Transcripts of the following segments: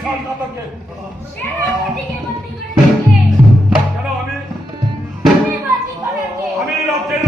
স্নাতককে কেন আমি? আমি রাজ্যের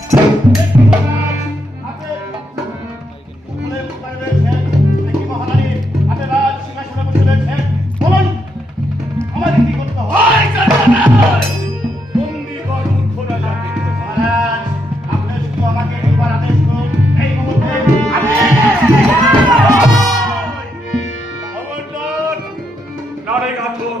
নারে গাথর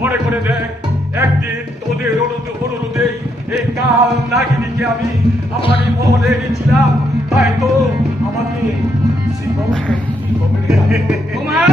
মনে করে দেখ একদিন তোদের অনুরোধে অনুরোধে এই কাল নাগিনীকে আমি আমার এই মহলে এনেছিলাম। তাই তো আমাকে কুমার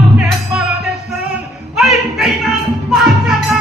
আপনি একবার আদেশ করুন ওই বেঈমান বাচ্চাটা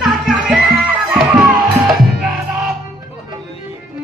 তাকে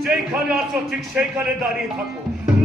যেইখানে আছো ঠিক সেইখানে দাঁড়িয়ে থাকো।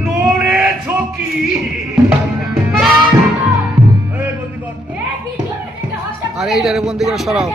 নড়ে ঝকি। আর এইটারে বন্দি করে সরাও